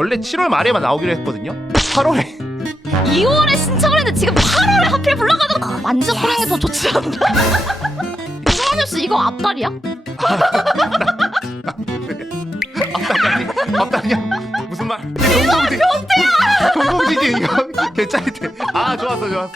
원래 7월 말에만 나오기로 했거든요. 8월에 2월에 신청을 했는데 지금 8월에 하필 불러가지고 아, 완전 호랑이 더 좋지 않나? 송하늘 씨 이거 앞다리야? 앞다리 앞다리야 무슨 말? 동공지 변태야. 동공지진 이거 괜찮대. 아 좋았어 좋았어.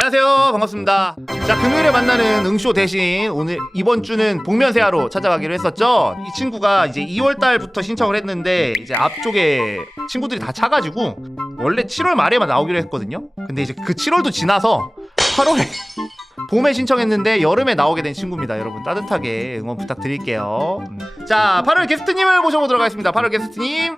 안녕하세요. 반갑습니다. 자 금요일에 만나는 응쇼 대신 오늘 이번 주는 복면세하로 찾아가기로 했었죠? 이 친구가 이제 2월달부터 신청을 했는데 이제 앞쪽에 친구들이 다 차가지고 원래 7월 말에만 나오기로 했거든요? 근데 이제 그 7월도 지나서 8월에 봄에 신청했는데 여름에 나오게 된 친구입니다. 여러분 따뜻하게 응원 부탁드릴게요. 음. 자 8월 게스트님을 모셔보도록 하겠습니다. 8월 게스트님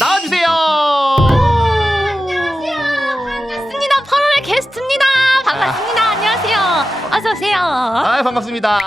나와주세요! 반갑습니다. 8월의 게스트입니다. 반갑습니다. 안녕하세요. 어서 오세요. 아 반갑습니다. 네.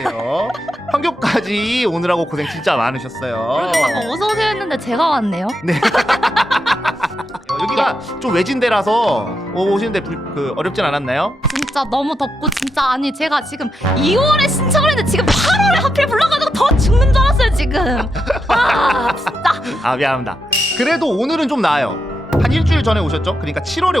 어서오세요. 판교까지 오느라고 고생 진짜 많으셨어요. 그러니까 뭐 어서 오세요 했는데 제가 왔네요. 어, 여기가 좀 외진 데라서 오- 오시는데 불, 그 어렵진 않았나요? 진짜 너무 덥고 진짜 아니 제가 지금 2월에 신청을 했는데 지금 8월에 하필 불러가지고 더 죽는 줄 알았어요 지금. 아 진짜. 아 미안합니다. 그래도 오늘은 좀 나아요. 한 일주일 전에 오셨죠? 그러니까 7월에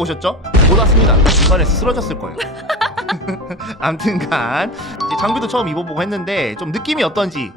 오셨죠? 못 왔습니다. 중간에 쓰러졌을 거예요. 암튼간 이제 장비도 처음 입어보고 했는데 좀 느낌이 어떤지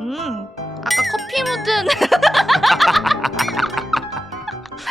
음. 아까 커피 묻은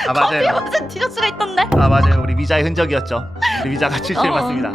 아 커피 맞아요. 묻은 티셔츠가 있던데. 아 맞아요. 우리 미자의 흔적이었죠. 우리 미자가 칠칠 어. 맞습니다.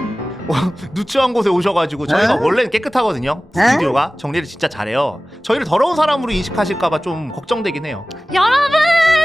어, 누추한 곳에 오셔가지고 저희가 원래는 깨끗하거든요 스튜디오가 정리를 진짜 잘해요 저희를 더러운 사람으로 인식하실까봐 좀 걱정되긴 해요 여러분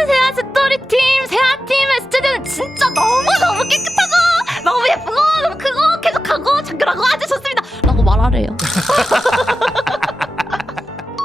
세아 스토리팀. 세아팀의 스튜디오는 진짜 너무너무 깨끗하고 너무 예쁘고 너무 크고 쾌적하고 장글하고 아주 좋습니다. 라고 말하래요.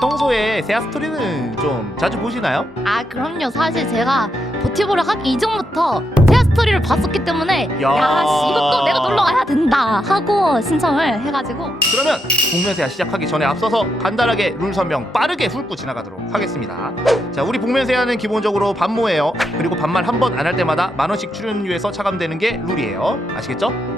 평소에 세아 스토리는 좀 자주 보시나요? 아 그럼요. 사실 제가 버티보를 하기 이전부터 세아 스토리를 봤었기 때문에 야. 야 씨 이것도 내가 놀러 가야 된다 하고 신청을 해가지고. 그러면 복면세아 시작하기 전에 앞서서 간단하게 룰 설명 빠르게 훑고 지나가도록 하겠습니다. 자 우리 복면세아는 기본적으로 반모예요. 그리고 반말 한 번 안 할 때마다 만 원씩 출연료에서 차감되는 게 룰이에요. 아시겠죠?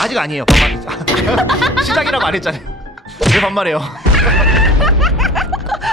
아직 아니에요 반말. 시작이라고 안 했잖아요. 왜 반말해요?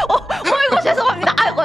어이구 죄송합니다. 아이고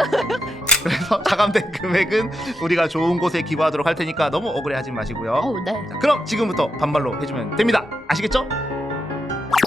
그래서 차감된 금액은 우리가 좋은 곳에 기부하도록 할 테니까 너무 억울해하지 마시고요. 어우 네 자, 그럼 지금부터 반말로 해주면 됩니다. 아시겠죠?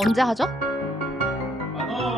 언제 하죠?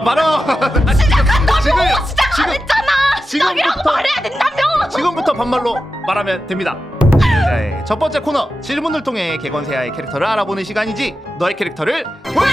만 원. 아, 지금 지금 시작 안 지금 했잖아 시작이라고 지금부터 말해야 된다며 지금부터 반말로 말하면 됩니다. 자, 예. 첫 번째 코너 질문을 통해 개건세아의 캐릭터를 알아보는 시간이지 너의 캐릭터를 보여줘.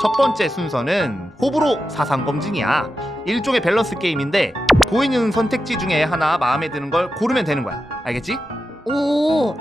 첫 번째 순서는 호불호 사상 검증이야. 일종의 밸런스 게임인데 보이는 선택지 중에 하나 마음에 드는 걸 고르면 되는 거야. 알겠지? 오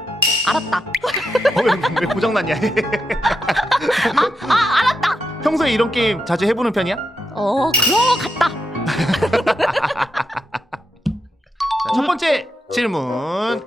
알았다 어, 왜, 왜 고장났냐? 아 알았다 평소에 이런 게임 자주 해보는 편이야? 어 그런 거 같다 자, 첫 번째 질문.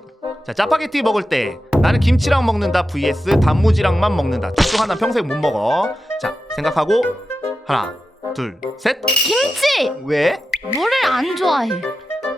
자, 짜파게티 먹을 때 나는 김치랑 먹는다 vs 단무지랑만 먹는다. 둘중 하나 평생 못 먹어. 자, 생각하고 하나, 둘, 셋. 김치 왜? 물을 안 좋아해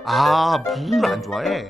아, 무를 안 좋아해.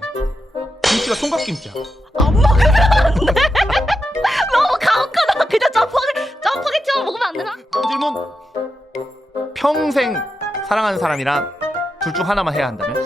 김치가 총각김치야. 안 먹으면 안 돼 너무 가혹하다 그냥 짜파게 짜파게티만 먹으면 안 되나? 다음 질문. 평생 사랑하는 사람이랑 둘 중 하나만 해야 한다면?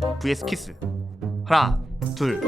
퐁 vs 키스. 하나, 둘,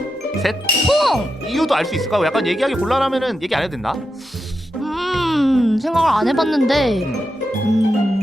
셋. 퐁! 이유도 알 수 있을까? 약간 얘기하기 곤란하면은 얘기 안 해도 된다. 음 생각을 안 해봤는데 음. 음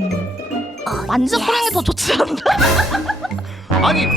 아, 완전 호랑이 더 좋지 않나? 아니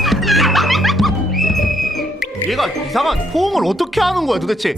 얘가 이상한 포옹을 어떻게 하는 거야 도대체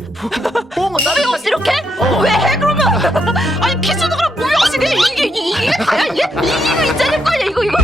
포옹은 다른 무용씨 이렇게? 어. 왜 해 그러면? 아니 키스도 그럼 무용씨네 이게 이게 이게 다야 이게 이기고 있자는 거 아니야 이거 이거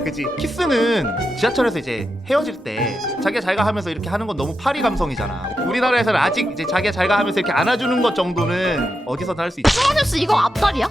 그지 키스는 지하철에서 이제 헤어질 때 자기가 잘가 하면서 이렇게 하는 건 너무 파리 감성이잖아 우리나라에서는 아직 이제 자기가 잘가 하면서 이렇게 안아주는 것 송정도는 어디서든 할수 있지 송하늘씨 이거 앞다리야?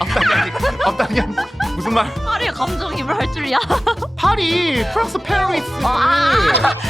앞다리 아니 앞다리 아니 무슨 말 파리의 감정입을 할 줄이야 파리 프랑스 페리스 아.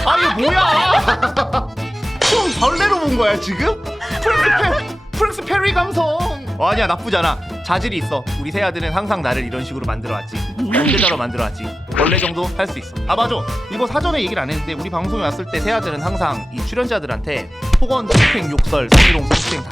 아 이게 뭐야 좀 벌레로 본 거야 지금 프랑스 페 프랑스 페리 감성 어, 아니야 나쁘잖아 자질이 있어. 우리 새 아들은 항상 나를 이런 식으로 만들어왔지. 공대자로 만들어왔지. 원래 정도 할 수 있어. 아 맞아. 이거 사전에 얘기를 안 했는데 우리 방송에 왔을 때 새 아들은 항상 이 출연자들한테 폭언, 폭행, 욕설, 성희롱, 성추행 다.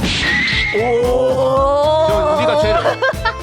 저 우리가 죄를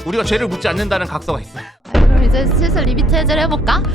우리가 죄를 묻지 않는다는 각서가 있어. 그럼 이제 슬슬 리미트 해제를 해볼까?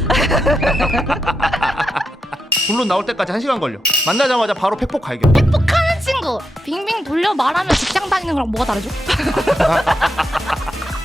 본론 나올 때까지 한 시간 걸려. 만나자마자 바로 팩폭 갈겨. 행복하는 친구 빙빙 돌려 말하면 직장 다니는 거랑 뭐가 다르죠?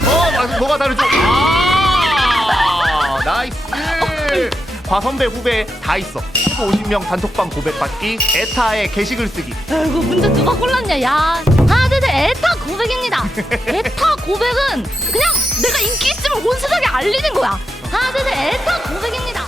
어, 맞아. 뭐가 다르죠? 아, 나이스. 과선배 후배 다 있어. 50명 단톡방 고백받기, 에타에 게시글 쓰기. 아이고 문제 누가 골랐냐 야 하드드 에타 고백입니다 에타 고백은 그냥 내가 인기 있으면 온 세상에 알리는 거야 하드드 에타 고백입니다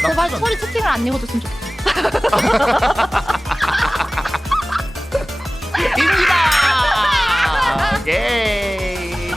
제발 소리 채팅을 안 읽어줬으면 좋겠다 입니다. 예.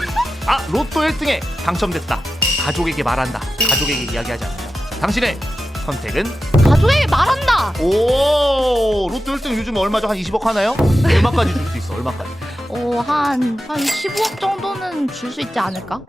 아, 로또 1등에 당첨됐다. 가족에게 말한다. 가족에게 이야기하지 않는다. 당신의 선택은 가족에게 말한다 오 로또 1등 요즘 얼마죠? 한 20억 하나요? 얼마까지 줄 수 있어? 얼마까지? 어한한 15억 정도는 줄 수 있지 않을까?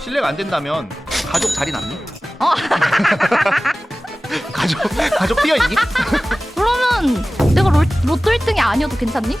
실례가 안 된다면 가족 자리 남니? 어 가족 가족 뛰어 있니? 그러면 내가 로, 로또 1등이 아니어도 괜찮니?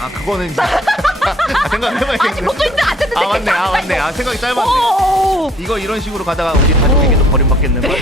아 그거는 이제 아, 생각해봐야겠네. 아니 로또 1등 안 아 맞네, 아 맞네, 아 생각이 짧았네. 오 이거 이런 식으로 가다가 우리 가족에게도 버림받겠는 걸?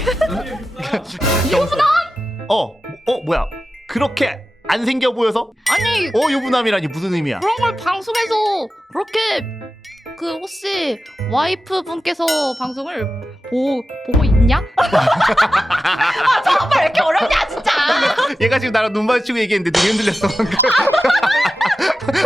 유부남? 어, 어 뭐야? 그렇게 안 생겨 보여서? 아니 어 유부남이라니 무슨 의미야? 그런 걸 방송에서 그렇게 그 혹시 와이프 분께서 방송을 보, 보고 있냐? 아왜 이렇게 어렵냐 진짜 얘가 지금 나랑 눈 마주치고 얘기했는데 눈이 흔들렸어.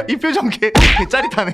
이 표정 개, 개 짜릿하네.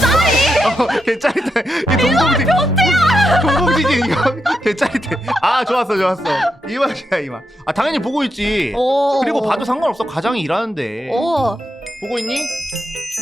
짜리 어, 개 짜릿해. 이 동공지. 동공지진 이거 개 짜릿해. 아 좋았어 좋았어. 이 맛이야 이 맛. 아 당연히 보고 있지. 오 그리고 봐도 상관없어. 가장이 일하는데. 오 보고 있니?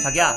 자기야.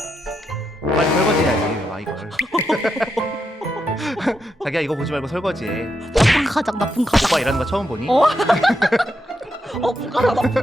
빨리 설거지 해야지. 와 이걸. 자기야 이거 보지 말고 설거지해. 나쁜 가장 나쁜 가장 오빠 일하는 거 처음 보니? 어? 어 가장 나쁜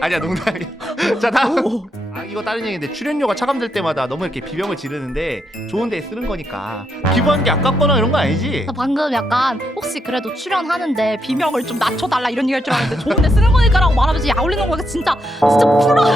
아니야 농담이야. 자 다음. 아 이거 다른 얘기인데 출연료가 차감될 때마다 너무 이렇게 비명을 지르는데 좋은 데 쓰는 거니까 기부하는 게 아깝거나 이런 거 아니지? 나 방금 약간 혹시 그래도 출연하는데 비명을 좀 낮춰달라 이런 얘기 할 줄 알았는데 좋은데 쓰는 거니까라고 말하면서 약 올리는 거니까 진짜 진짜 풀어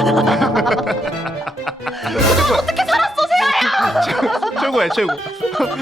어떻게 살았어 세아야 최고야 최고.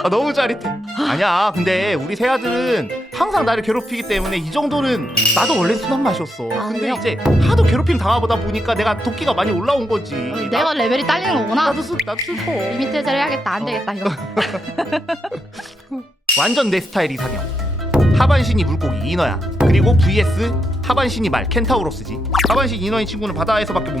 아 너무 짜릿해. 아니야 근데 우리 새 아들은 항상 나를 괴롭히기 때문에 이 정도는 나도 원래 순한 맛이었어. 아, 근데 그래요? 이제 하도 괴롭힘 당하보다 보니까 내가 도끼가 많이 올라온 거지. 내가 레벨이 딸리는 거구나 나도 슬 나도 슬퍼. 리미트 해제를 해야겠다 안 되겠다 이거 완전 내 스타일 이상형. 하반신이 물고기 인어야. 그리고 vs 하반신이 말 켄타우로스지. 하반신 인어인 친구는 바다에서밖에 못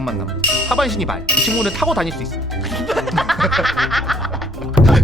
만남. 하반신이 말. 이 친구는 타고 다닐 수 있어.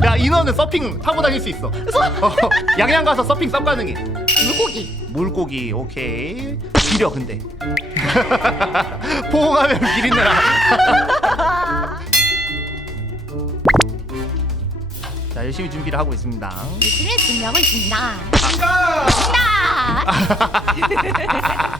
야 인어는 서핑 타고 다닐 수 있어. 어, 양양 가서 서핑 쌉 가능해. 물고기 물고기 오케이. 기려 근데. 포옹하면 비린내 나. 자 열심히 준비를 하고 있습니다. 열심히 준비하고 있습니다 아. 나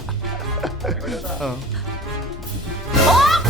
어.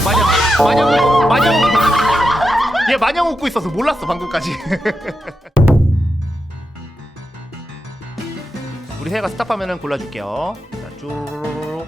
마냥 마냥 마냥 얘 마냥 웃고 있어서 몰랐어 방금까지. 우리 새가 스탑하면은 골라줄게요. 자 쭈루루루.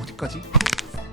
어디까지?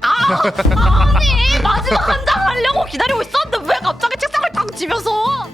아니 마지막 한 장 하려고 기다리고 있었는데 왜 갑자기 책상을 탁 집어서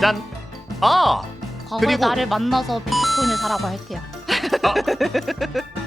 짠. 아 과거에 그리고- 나를 만나서 비트코인을 사라고 할 테야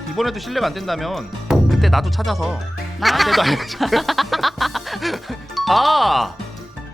이번에도 신뢰가 안 된다면 그때 나도 찾아서 나한테도 알려줘. 아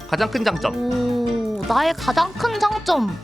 가장 큰 장점. 오 나의 가장 큰 장점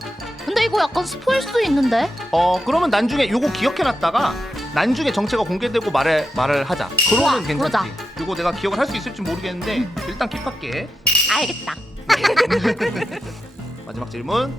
근데 이거 약간 스포일 수 있는데 어 그러면 나중에 요거 기억해놨다가 나중에 정체가 공개되고 말을 말을 하자. 좋아, 그러면 괜찮지. 그러자. 요거 내가 기억을 할 수 있을지 모르겠는데 일단 킵할게. 알겠다 마지막 질문.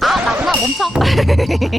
아 나구나 멈춰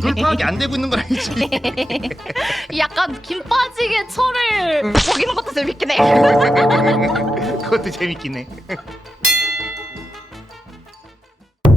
룰 파악이 안 되고 있는 건 아니지. 약간 김 빠지게 철을 먹이는 것도 재밌긴 해 그것도 재밌긴 해.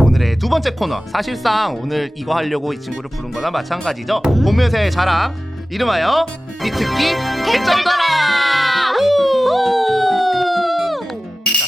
오늘의 두 번째 코너. 사실상 오늘 이거 하려고 이 친구를 부른 거나 마찬가지죠. 본묘새의 자랑. 이름하여 니 특기 개쩔더라 자,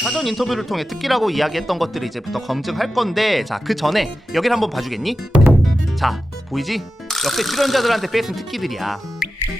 사전 인터뷰를 통해 특기라고 이야기했던 것들을 이제부터 검증할 건데 자 그 전에 여기를 한번 봐주겠니? 자 보이지? 역대 출연자들한테 뺏은 특기들이야.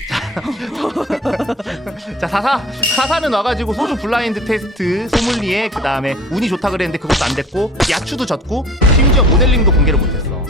자, 자 사사 사사는 와가지고 소주 블라인드 테스트 소믈리에 그 다음에 운이 좋다 그랬는데 그것도 안 됐고 야추도 졌고 심지어 모델링도 공개를 못했어.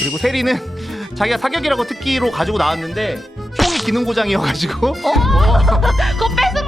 그리고 세리는 자기가 사격이라고 특기로 가지고 나왔는데 총이 기능 고장이어가지고. 그거 뺏은 거 맞아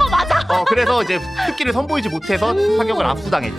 어 그래서 이제 특기를 선보이지 못해서 사격을 압수당했지.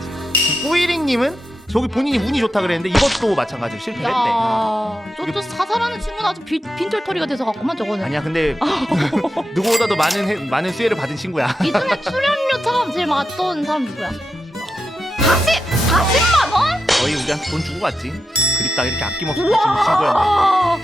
꾸이링님은 저기 본인이 운이 좋다 그랬는데 이것도 마찬가지로 실패했대. 야, 저또 사살하는 친구는 아주 빈, 빈털터리가 돼서 갔구만 저거는 아니야 근데 누구보다도 많은 해- 많은 수혜를 받은 친구야. 이 중에 출연료 처럼 제일 많았던 사람 누구야? 40! 40만 원? 거의 우리한테 돈 주고 갔지. 그립다 이렇게 아낌없이 주는 친구야. 와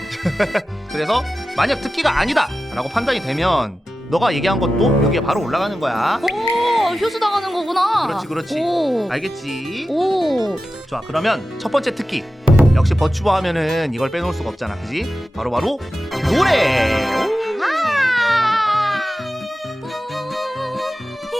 그래서 만약 특기가 아니다라고 판단이 되면 너가 얘기한 것도 여기에 바로 올라가는 거야. 오 효수 당하는 거구나 그렇지, 그렇지. 오, 알겠지? 오. 좋아 그러면 첫 번째 특기. 역시 버추버 하면은 이걸 빼놓을 수가 없잖아, 그지? 바로 바로 노래. 아.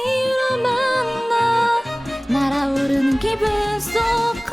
이름은 나 날아오르는 기분 속을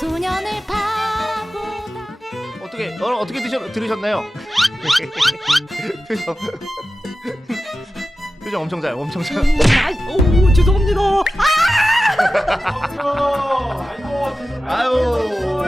소년을 바라보다 어떻게 어, 어떻게 드셨, 들으셨나요? 표정 엄청 잘 엄청 잘. 오 죄송합니다. 아유.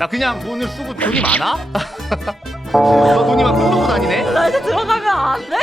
야 그냥 돈을 쓰고 돈이 많아? 너 돈이 막 흘러고 다니네. 나 이제 들어가면 안 돼?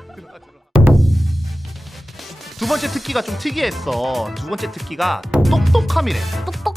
두 번째 특기가 좀 특이했어. 두 번째 특기가 똑똑함이래. 똑똑함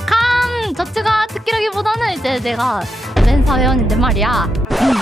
자체가 특기라기보다는 이제 내가 맨 사연인데 말이야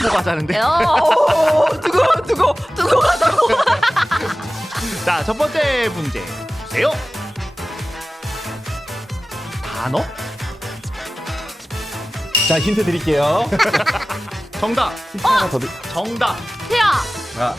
두고 가자는데. 오 두고 두고 두고 가자고. 자, 첫 번째 문제 주세요. 단어? 자 힌트 드릴게요. 정답. 하나 더 드. 정답. 태야 자,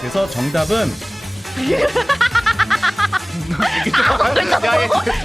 그래서 정답은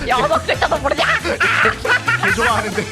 영어 글자도 모르냐 개 좋아하는데.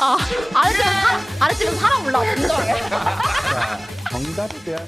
아 사, 아래 쪽에서 사람 자, 정답에 대한